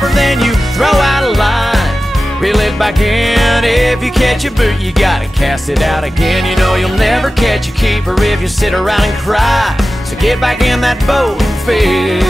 Then than you throw out a line. Reel it back in. If you catch a boot, you gotta cast it out again. You know you'll never catch a keeper if you sit around and cry. So get back in that boat and fish.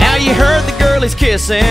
Now you heard the girlies kissing.